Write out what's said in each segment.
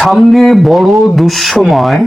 সামনে বড় দুঃসময়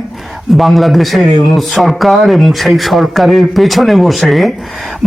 বাংলাদেশের ইউনুস সরকার এবং সেই সরকারের পেছনে বসে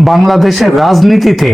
বাংলাদেশের রাজনীতিতে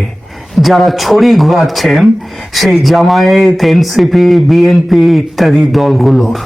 যারা ছড়ি ঘোরাচ্ছেন, সেই জামায়াত, এনসিপি, বিএনপি ইত্যাদি দলগুলোর।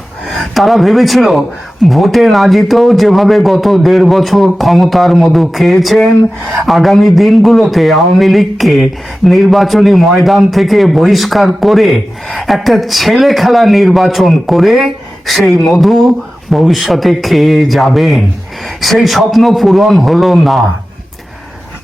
তারা ভেবেছিল, ভোটে না জিতেও যেভাবে গত দেড় বছর ক্ষমতার মধু খেয়েছেন, আগামী দিনগুলোতে আওয়ামী লীগকে নির্বাচনী ময়দান থেকে বহিষ্কার করে, একটা ছেলে খেলা নির্বাচন করে সেই মধু ভবিষ্যতে খেয়ে যাবেন। সেই স্বপ্ন পূরণ হলো না।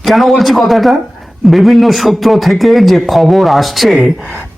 কেন বলছি কথাটা? বিভিন্ন সূত্র থেকে যে খবর আসছে,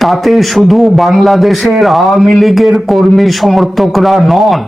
তাতে শুধু বাংলাদেশের আওয়ামী লীগের কর্মী সমর্থকরা নন,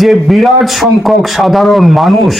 যে বিরাট সংখ্যক সাধারণ মানুষ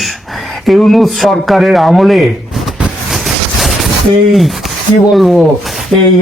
ইউনুস সরকারের আমলে এই, কি বলব, এই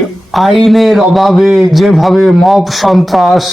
আইনের অভাবে যেভাবে মব সন্ত্রাস,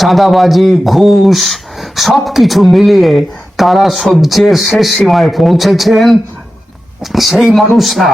চাঁদাবাজি, ঘুষ সব কিছু মিলিয়ে তারা সহ্যের শেষ সীমায় পৌঁছেছেন। সেই মানুষরা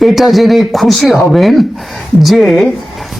এটা জেনে খুশি হবেন যে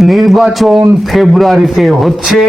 নির্বাচন ফেব্রুয়ারিতে হচ্ছে।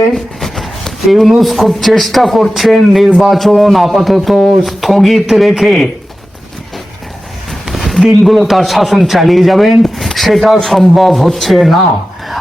ইউনুস খুব চেষ্টা করছেন নির্বাচন আপাতত স্থগিত রেখে দিনগুলো তার শাসন চালিয়ে যাবেন সেটাও সম্ভব হচ্ছে না।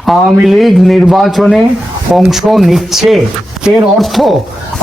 আওয়ামী লীগ নির্বাচনে অংশ নিচ্ছে। এর অর্থ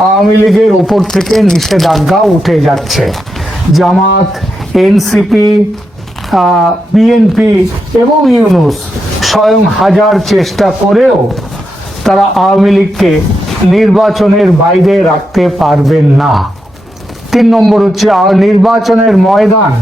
আওয়ামী লীগের ওপর থেকে নিষেধাজ্ঞা উঠে যাচ্ছে। জামাত এনসিপি বিএনপি এবং ইউনুস স্বয়ং হাজার চেষ্টা করেও তারা আওয়ামী লীগকে নির্বাচনের বাইরে রাখতে পারবেন না। তিন নম্বর হচ্ছে নির্বাচনের ময়দান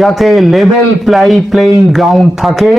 যাতে লেভেল প্লাই প্লেইং গ্রাউন্ড থাকে,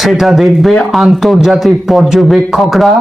সেটা দেখবে আন্তর্জাতিক পর্যবেক্ষকরা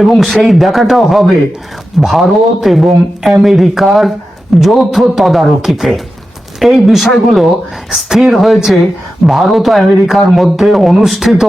এবং সেই দেখাটাও হবে ভারত এবং আমেরিকার যৌথ তদারকিতে। এই বিষয়গুলো স্থির হয়েছে ভারত ও আমেরিকার মধ্যে অনুষ্ঠিত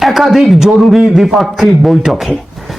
একাধিক জরুরি দ্বিপাক্ষিক বৈঠকে।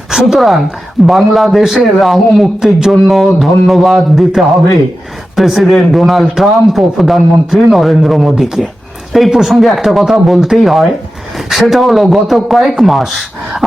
সুতরাং বাংলাদেশের রাহু মুক্তির জন্য ধন্যবাদ দিতে হবে প্রেসিডেন্ট ডোনাল্ড ট্রাম্প ও প্রধানমন্ত্রী নরেন্দ্র মোদীকে। এই প্রসঙ্গে একটা কথা বলতেই হয়। সেটা হলো গত কয়েক মাস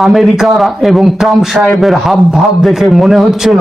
আমেরিকার এবং ট্রাম্প সাহেবের হাব ভাব দেখে মনে হচ্ছিল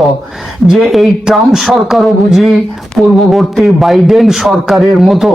যে এই ট্রাম্প সরকারও বুঝি পূর্ববর্তী বাইডেন সরকারের মতো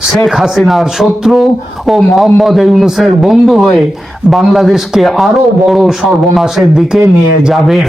শেখ হাসিনার শত্রু ও মোহাম্মদ ইউনুসের বন্ধু হয়ে বাংলাদেশকে আরও বড় সর্বনাশের দিকে নিয়ে যাবেন।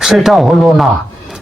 সেটা হলো না।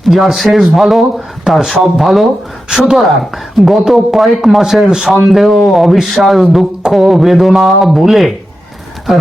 যার শেষ ভালো, তার সব ভালো। সুতরাং গত কয়েক মাসের সন্দেহ, অবিশ্বাস, দুঃখ, বেদনা, ভুলে,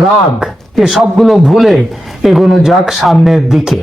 রাগ, এসবগুলো ভুলে এগোনো যাক সামনের দিকে।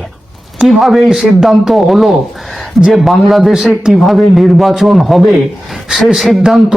কীভাবে এই সিদ্ধান্ত হলো যে বাংলাদেশে কীভাবে নির্বাচন হবে, সে সিদ্ধান্ত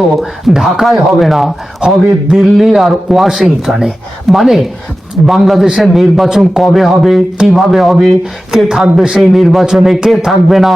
ঢাকায় হবে না, হবে দিল্লি আর ওয়াশিংটনে। মানে বাংলাদেশের নির্বাচন কবে হবে, কীভাবে হবে, কে থাকবে সেই নির্বাচনে, কে থাকবে না,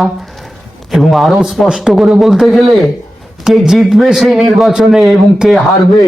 এবং আরও স্পষ্ট করে বলতে গেলে কে জিতবে সেই নির্বাচনে এবং কে হারবে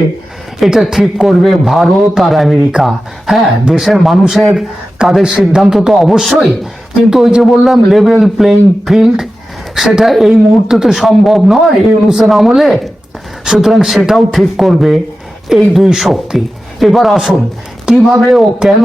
এটা ঠিক করবে ভারত আর আমেরিকা। হ্যাঁ দেশের মানুষের তাদের সিদ্ধান্ত তো অবশ্যই, কিন্তু ওই যে বললাম লেভেল প্লেইং ফিল্ড সেটা এই মুহূর্তে তো সম্ভব নয় ইউনুসের আমলে। সুতরাং সেটাও ঠিক করবে এই দুই শক্তি। এবার আসুন, কীভাবে ও কেন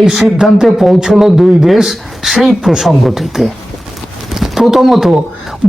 এই সিদ্ধান্তে পৌঁছলো দুই দেশ সেই প্রসঙ্গটিতে। প্রথমত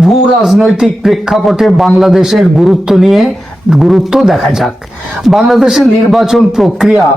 ভূ রাজনৈতিক প্রেক্ষাপটে বাংলাদেশের গুরুত্ব নিয়ে, গুরুত্ব দেখা যাক। বাংলাদেশের নির্বাচন প্রক্রিয়া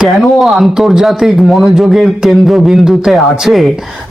কেন আন্তর্জাতিক মনোযোগের কেন্দ্রবিন্দুতে আছে?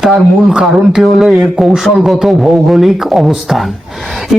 তার মূল কারণটি হল এর কৌশলগত ভৌগোলিক অবস্থান।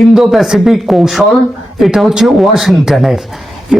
ইন্দো প্যাসিফিক কৌশল, এটা হচ্ছে ওয়াশিংটনের।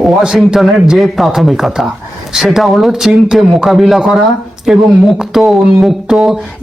ওয়াশিংটনের যে প্রাথমিকতা, সেটা হলো চীনকে মোকাবিলা করা এবং মুক্ত উন্মুক্ত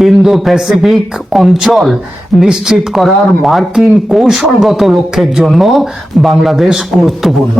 ইন্দো প্যাসিফিক অঞ্চল নিশ্চিত করার মার্কিন কৌশলগত লক্ষ্যের জন্য বাংলাদেশ গুরুত্বপূর্ণ।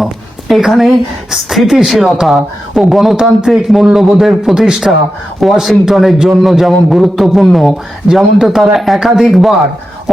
এখানে স্থিতিশীলতা ও গণতান্ত্রিক মূল্যবোধের প্রতিষ্ঠা ওয়াশিংটনের জন্য যেমন গুরুত্বপূর্ণ, যেমনটা তারা একাধিকবার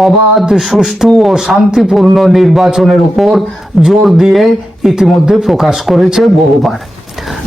অবাধ, সুষ্ঠু ও শান্তিপূর্ণ নির্বাচনের উপর জোর দিয়ে ইতিমধ্যে প্রকাশ করেছে বহুবার।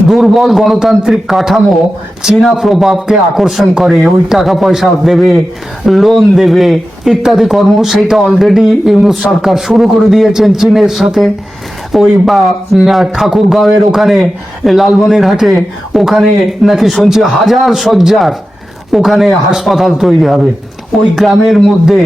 দুর্বল গণতান্ত্রিক কাঠামো চীনা প্রভাবকে আকর্ষণ করে, ওই টাকা পয়সা দেবে লোন দেবে, ইত্যাদি কর্ম সেটা অলরেডি ইউনুস সরকার শুরু করে দিয়েছেন চীনের সাথে। ওই বা ঠাকুরগাঁওয়ের ওখানে, লালমনিরহাটে, ওখানে নাকি শুনছি হাজার সজ্জার ওখানে হাসপাতাল তৈরি হবে। ওই গ্রামের মধ্যে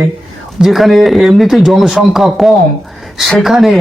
যেখানে এমনিতে জনসংখ্যা কম, সেখানে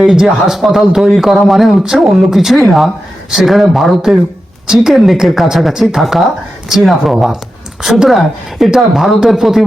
এই যে হাসপাতাল তৈরি করা মানে হচ্ছে অন্য কিছুই না, সেখানে ভারতের চিকেন নেকের কাছাকাছি থাকা চীনা প্রভাব। সুতরাং এটা ভারতের প্রতি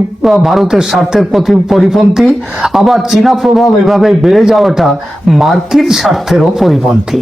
ভারতের স্বার্থের প্রতি পরিপন্থী, আবার চীনা প্রভাব এভাবে বেড়ে যাওয়াটা মার্কিন স্বার্থেরও পরিপন্থী।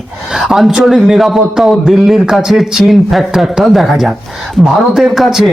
আঞ্চলিক নিরাপত্তা ও দিল্লির কাছে চীন ফ্যাক্টরটা দেখা যাক। ভারতের কাছে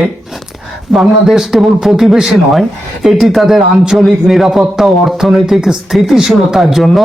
বাংলাদেশ কেবল প্রতিবেশী নয়, এটি তাদের আঞ্চলিক নিরাপত্তা ও অর্থনৈতিক স্থিতিশীলতার জন্য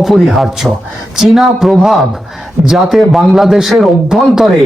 অপরিহার্য। চীনা প্রভাব যাতে বাংলাদেশের অভ্যন্তরে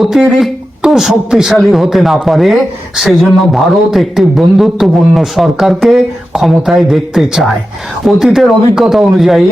অতিরিক্ত শক্তিশালী হতে না পারে, সেজন্য ভারত একটি বন্ধুত্বপূর্ণ সরকারকে ক্ষমতায় দেখতে চায়। অতীতের অভিজ্ঞতা অনুযায়ী,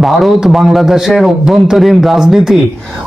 ভারত বাংলাদেশের অভ্যন্তরীণ রাজনীতি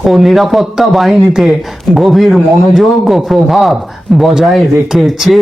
ও নিরাপত্তা বাহিনীতে গভীর মনোযোগ ও প্রভাব বজায় রেখেছে।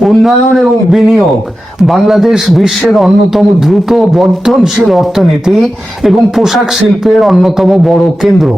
উন্নয়ন এবং বিনিয়োগ, বাংলাদেশ বিশ্বের অন্যতম দ্রুত বর্ধনশীল অর্থনীতি এবং পোশাক শিল্পের অন্যতম বড় কেন্দ্র।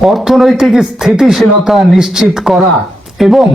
অর্থনৈতিক স্থিতিশীলতা নিশ্চিত করা এবং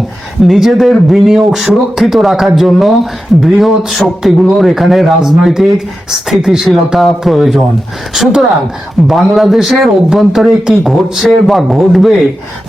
নিজেদের বিনিয়োগ সুরক্ষিত রাখার জন্য বৃহৎ শক্তিগুলোর এখানে রাজনৈতিক স্থিতিশীলতা প্রয়োজন। সুতরাং বাংলাদেশের অভ্যন্তরে কি ঘটছে বা ঘটবে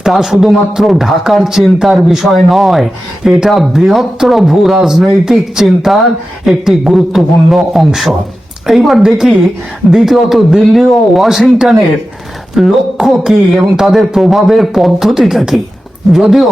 তা শুধুমাত্র ঢাকার চিন্তার বিষয় নয়, এটা বৃহত্তর ভূ রাজনৈতিক চিন্তার একটি গুরুত্বপূর্ণ অংশ। এইবার দেখি দ্বিতীয়ত দিল্লি ও ওয়াশিংটনের লক্ষ্য কি এবং তাদের প্রভাবের পদ্ধতিটা কি? যদিও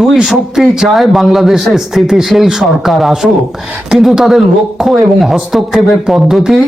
দুই শক্তি চায় বাংলাদেশে স্থিতিশীল সরকার আসুক, কিন্তু তাদের লক্ষ্য এবং হস্তক্ষেপের পদ্ধতি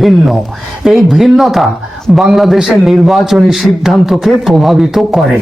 ভিন্ন। এই ভিন্নতা বাংলাদেশের নির্বাচনী সিদ্ধান্তকে প্রভাবিত করে।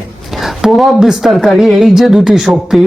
প্রভাব বিস্তারকারী এই যে দুটি শক্তি,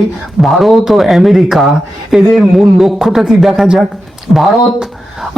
ভারত ও আমেরিকা, এদের মূল লক্ষ্যটা কি দেখা যাক? ভারত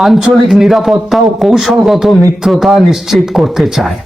আঞ্চলিক নিরাপত্তা ও কৌশলগত মিত্রতা নিশ্চিত করতে চায়।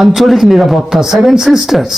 আঞ্চলিক নিরাপত্তা সেভেন সিস্টার্স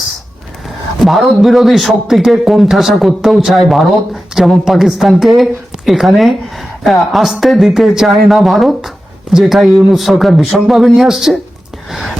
ভারত বিরোধী শক্তিকে কোণঠাসা করতেও চায় ভারত, যেমন পাকিস্তানকে এখানে আসতে দিতে চায় না ভারত, যেটা ইউনুস সরকার ভীষণভাবে নিয়ে আসছে।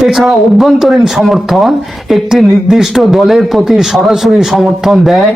এছাড়া অভ্যন্তরীণ সমর্থন, একটি নির্দিষ্ট দলের প্রতি সরাসরি সমর্থন দেয়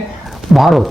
ভারত।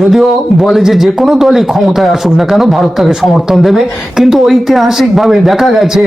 যদিও বলে যে যে কোনো দলই ক্ষমতায় আসুক না কেন, ভারত তাকে সমর্থন দেবে। কিন্তু ঐতিহাসিকভাবে দেখা গেছে,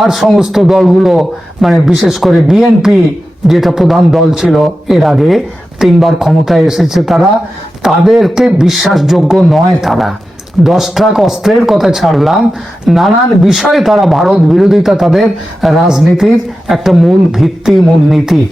আর সমস্ত দলগুলো মানে বিশেষ করে বিএনপি যেটা প্রধান দল ছিল এর আগে, তিনবার ক্ষমতায় এসেছে তারা, তাদেরকে বিশ্বাসযোগ্য নয় তারা। দশ ট্রাক অস্ত্রের কথা ছাড়লাম, নানান বিষয়ে তারা ভারত বিরোধিতা তাদের রাজনীতির একটা মূল ভিত্তি, মূল নীতি।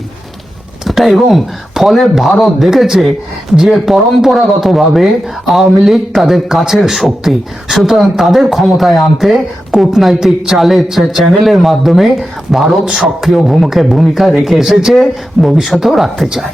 তা এবং ফলে ভারত দেখেছে যে পরম্পরাগতভাবে আওয়ামী লীগ তাদের কাছের শক্তি। সুতরাং তাদের ক্ষমতায় আনতে কূটনৈতিক চ্যা- চ্যানেলের মাধ্যমে ভারত সক্রিয় ভূমিকা ভূমিকা রেখে এসেছে, ভবিষ্যতেও রাখতে চায়।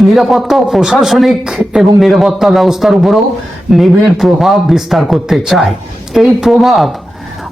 নিরাপত্তা প্রশাসনিক এবং নিরাপত্তা ব্যবস্থার উপরেও নিবিড় প্রভাব বিস্তার করতে চায়। এই প্রভাব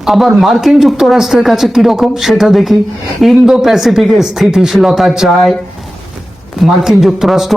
আবার মার্কিন যুক্তরাষ্ট্রের কাছে কীরকম সেটা দেখি। ইন্দো প্যাসিফিকের স্থিতিশীলতা চায় মার্কিন যুক্তরাষ্ট্র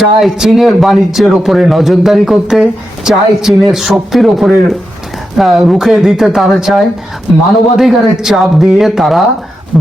চায় চীনের বাণিজ্যের ওপরে নজরদারি করতে, চায় চীনের শক্তির ওপরে রুখে দিতে তারা চায়। মানবাধিকারের চাপ দিয়ে তারা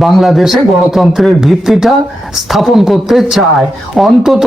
বাংলাদেশে গণতন্ত্রের ভিত্তিটা স্থাপন করতে চায়। অন্তত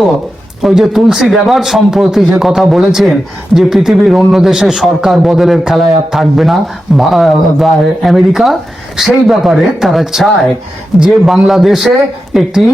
ওই যে তুলসী গ্যাবার সম্প্রতি যে কথা বলেছেন যে পৃথিবীর অন্য দেশে সরকার বদলের খেলায় আর থাকবে না আমেরিকা, সেই ব্যাপারে তারা চায় যে বাংলাদেশে একটি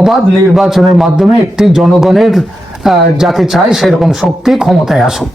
অবাধ নির্বাচনের মাধ্যমে একটি জনগণের যাকে চায় সেরকম শক্তি ক্ষমতায় আসুক।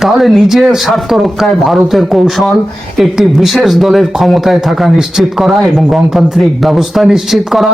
তাহলে নিজের স্বার্থ রক্ষায় ভারতের কৌশল একটি বিশেষ দলের ক্ষমতায় থাকা নিশ্চিত করা এবং গণতান্ত্রিক ব্যবস্থা নিশ্চিত করা।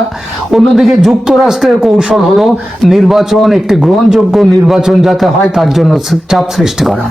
অন্যদিকে যুক্তরাষ্ট্রের কৌশল হলো নির্বাচন, একটি গ্রহণযোগ্য নির্বাচন যাতে হয় তার জন্য চাপ সৃষ্টি করা।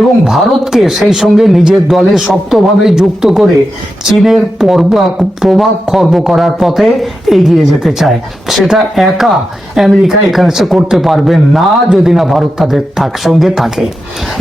এবং ভারতকে সেই সঙ্গে নিজের দলে শক্তভাবে যুক্ত করে চীনের প্রভাব খর্ব করার পথে এগিয়ে যেতে চায়। সেটা একা আমেরিকা এখানে সে করতে পারবে না যদি না ভারত তাদের সঙ্গে থাকে।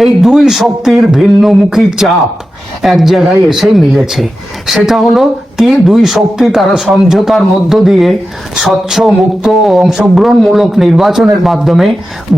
এই দুই শক্তির ভিন্নমুখী চাপ এক জায়গায় এসে মিলেছে। সেটা হলো, কি দুই শক্তি তারা সমঝোতার মধ্য দিয়ে স্বচ্ছ, মুক্ত অংশগ্রহণমূলক নির্বাচনের মাধ্যমে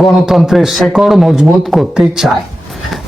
গণতন্ত্রের শেকড় মজবুত করতে চায়।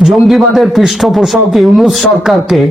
জঙ্গিবাদের পৃষ্ঠপোষক ইউনুস সরকারকে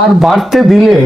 আর বাড়তে দিলে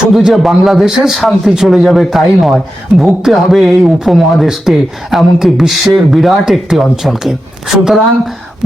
শুধু যে বাংলাদেশের শান্তি চলে যাবে তাই নয়, ভুগতে হবে এই উপমহাদেশকে, এমনকি বিশ্বের বিরাট একটি অঞ্চলকে। সুতরাং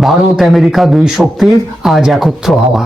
ভারত, আমেরিকা দুই শক্তির আজ একত্র হওয়া।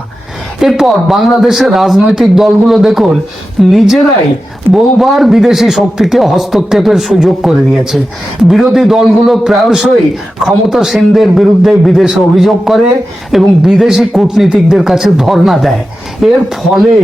এরপর বাংলাদেশের রাজনৈতিক দলগুলো দেখুন, নিজেরাই বহুবার বিদেশি শক্তিকে হস্তক্ষেপের সুযোগ করে দিয়েছে। বিরোধী দলগুলো প্রায়শই ক্ষমতাসীনদের বিরুদ্ধে বিদেশে অভিযোগ করে এবং বিদেশি কূটনীতিকদের কাছে ধর্ণা দেয়। এর ফলে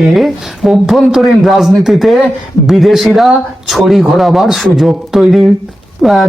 অভ্যন্তরীণ রাজনীতিতে বিদেশিরা ছড়ি ঘোরাবার সুযোগ তৈরি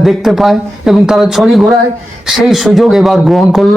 দেখতে পায় এবং তারা ছড়ি ঘোরায়। সেই সুযোগ এবার গ্রহণ করল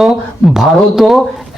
ভারত ও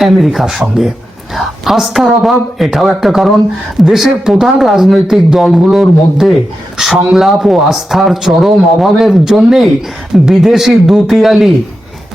আমেরিকার সঙ্গে। আস্থার অভাব, এটাও একটা কারণ। দেশের প্রধান রাজনৈতিক দলগুলোর মধ্যে সংলাপ ও আস্থার চরম অভাবের জন্যেই বিদেশি দুতিয়ালি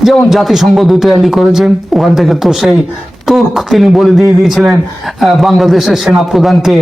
যেমন জাতিসংঘ দুতিয়ালি করেছেন ওখান থেকে তো সেই তুর্ক, তিনি বলে দিয়ে দিয়েছিলেন বাংলাদেশের সেনাপ্রধানকে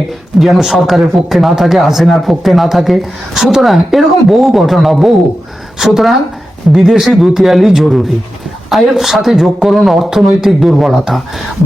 যেন সরকারের পক্ষে না থাকে, হাসিনার পক্ষে না থাকে। সুতরাং এরকম বহু ঘটনা, বহু। সুতরাং বিদেশি দুতিয়ালি জরুরি। আয়ের সাথে যোগ করুন অর্থনৈতিক দুর্বলতা।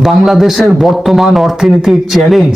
বাংলাদেশের বর্তমান অর্থনীতির চ্যালেঞ্জ,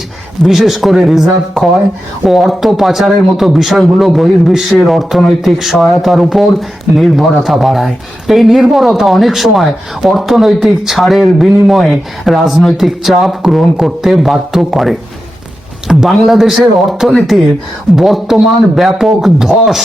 বিশেষ করে রিজার্ভ ক্ষয় ও অর্থ পাচারের মতো বিষয়গুলো বহির্বিশ্বের অর্থনৈতিক সহায়তার উপর নির্ভরতা বাড়ায়। এই নির্ভরতা অনেক সময় অর্থনৈতিক ছাড়ের বিনিময়ে রাজনৈতিক চাপ গ্রহণ করতে বাধ্য করে। বাংলাদেশের অর্থনীতির বর্তমান ব্যাপক ধস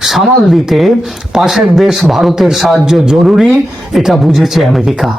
সামাল দিতে পাশের দেশ ভারতের সাহায্য জরুরি, এটা বুঝেছে আমেরিকা।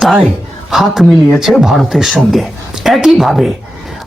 তাই হাত মিলিয়েছে ভারতের সঙ্গে। একইভাবে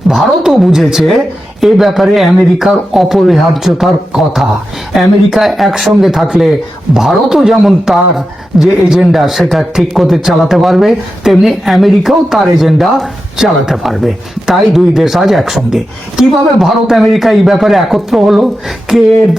ভারতও বুঝেছে এ ব্যাপারে আমেরিকার অপরিহার্যতার কথা। আমেরিকা একসঙ্গে থাকলে ভারতও যেমন তার যে এজেন্ডা, সেটা ঠিক করতে চালাতে পারবে, তেমনি আমেরিকাও তার এজেন্ডা চালাতে পারবে। তাই দুই দেশ আজ একসঙ্গে। কীভাবে ভারত আমেরিকা এই ব্যাপারে একত্র হলো? কে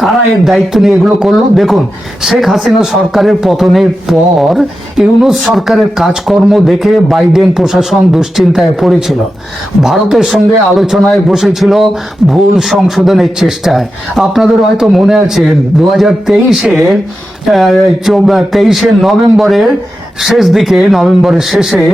কারা এর দায়িত্ব নিয়ে এগুলো করল? দেখুন, শেখ হাসিনা সরকারের পতনের পর ইউনুস সরকারের কাজকর্ম দেখে বাইডেন প্রশাসন দুশ্চিন্তায় পড়েছিল। ভারতের সঙ্গে আলোচনায় বসেছিল ভুল সংশোধনের চেষ্টায়। আপনাদের হয়তো মনে আছে দু হাজার তেইশে তেইশে নভেম্বরের শেষ দিকে, নভেম্বরের শেষে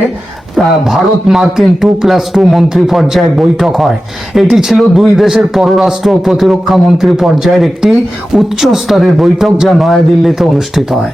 ভারত মার্কিন টু প্লাস টু মন্ত্রী পর্যায়ের বৈঠক হয়। এটি ছিল দুই দেশের পররাষ্ট্র ও প্রতিরক্ষা মন্ত্রী পর্যায়ের একটি উচ্চ স্তরের বৈঠক যা নয়াদিল্লিতে অনুষ্ঠিত হয়।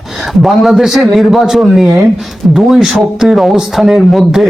বাংলাদেশের নির্বাচন নিয়ে দুই শক্তির অবস্থানের মধ্যে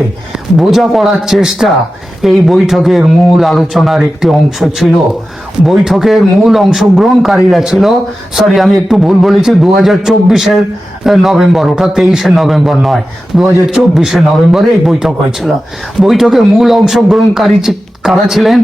বোঝাপড়ার চেষ্টা এই বৈঠকের মূল আলোচনার একটি অংশ ছিল। বৈঠকের মূল অংশগ্রহণকারীরা ছিল সরি আমি একটু ভুল বলেছি দু হাজার চব্বিশের নভেম্বর, ওটা তেইশে নভেম্বর নয় দু হাজার চব্বিশে নভেম্বরে এই বৈঠক হয়েছিল। বৈঠকের মূল অংশগ্রহণকারী কারা ছিলেন?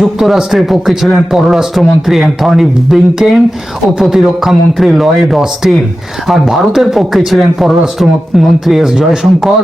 যুক্তরাষ্ট্রের পক্ষে ছিলেন পররাষ্ট্রমন্ত্রী অ্যান্থনি ব্লিংকেন ও প্রতিরক্ষা মন্ত্রী লয়েড অস্টিন। আর ভারতের পক্ষে ছিলেন পররাষ্ট্রমন্ত্রী এস জয়শঙ্কর,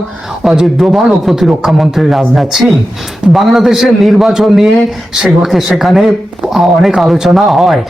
অজিত ডোভাল ও প্রতিরক্ষা মন্ত্রী রাজনাথ সিং। বাংলাদেশের নির্বাচন নিয়ে সেগুলোকে সেখানে অনেক আলোচনা হয়।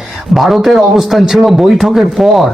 ভারতের অবস্থান ছিল বৈঠকের পর।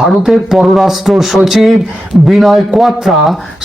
ভারতের পররাষ্ট্র সচিব বিনয় কোয়াত্রা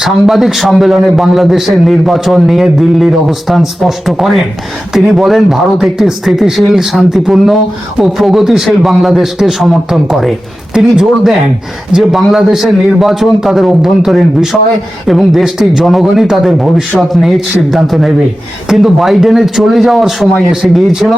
সাংবাদিক সম্মেলনে বাংলাদেশের নির্বাচন নিয়ে দিল্লির অবস্থান স্পষ্ট করেন। তিনি বলেন, ভারত একটি স্থিতিশীল, শান্তিপূর্ণ ও প্রগতিশীল বাংলাদেশকে সমর্থন করে। তিনি জোর দেন যে বাংলাদেশের নির্বাচন তাদের অভ্যন্তরীণ বিষয় এবং দেশটির জনগণই তাদের ভবিষ্যৎ নিয়ে সিদ্ধান্ত নেবে। কিন্তু বাইডেনের চলে যাওয়ার সময় এসে গিয়েছিল,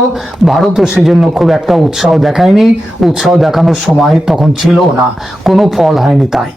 ভারতও সেজন্য খুব একটা উৎসাহ দেখায়নি। উৎসাহ দেখানোর সময় তখন ছিল না। কোনো ফল হয়নি তাই।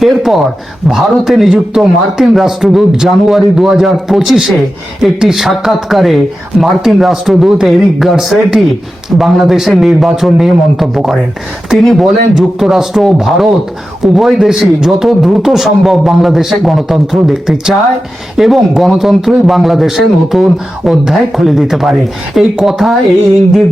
এরপর ভারতে নিযুক্ত মার্কিন রাষ্ট্রদূত জানুয়ারি দু হাজার পঁচিশে একটি সাক্ষাৎকারে মার্কিন রাষ্ট্রদূত এরিক গার্সেটি বাংলাদেশের নির্বাচন নিয়ে মন্তব্য করেন। তিনি বলেন, যুক্তরাষ্ট্র ও ভারত উভয় দেশই যত দ্রুত সম্ভব বাংলাদেশে গণতন্ত্র দেখতে চায় এবং গণতন্ত্রই বাংলাদেশের নতুন অধ্যায় খুলে দিতে পারে। এই কথা, এই ইঙ্গিত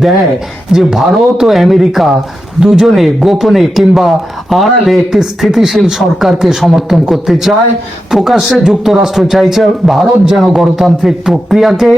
দেয় যে ভারত ও আমেরিকা দুজনে গোপনে কিংবা আড়ালে একটি স্থিতিশীল সরকারকে সমর্থন করতে চায়। প্রকাশ্যে যুক্তরাষ্ট্র চাইছে ভারত যেন গণতান্ত্রিক প্রক্রিয়াকে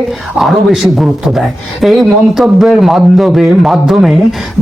আরও বেশি গুরুত্ব দেয়। এই মন্তব্যের মাধ্যমে মাধ্যমে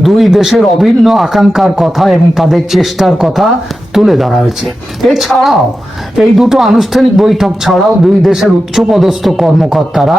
দুই দেশের অভিন্ন আকাঙ্ক্ষার কথা এবং তাদের চেষ্টার কথা তুলে ধরা হয়েছে। এছাড়াও এই দুটো আনুষ্ঠানিক বৈঠক ছাড়াও দুই দেশের উচ্চপদস্থ কর্মকর্তারা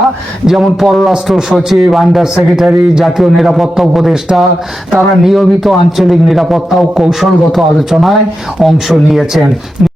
যেমন পররাষ্ট্র সচিব আন্ডার সেক্রেটারি জাতীয় নিরাপত্তা উপদেষ্টা, তারা নিয়মিত আঞ্চলিক নিরাপত্তা ও কৌশলগত আলোচনায় অংশ নিয়েছেন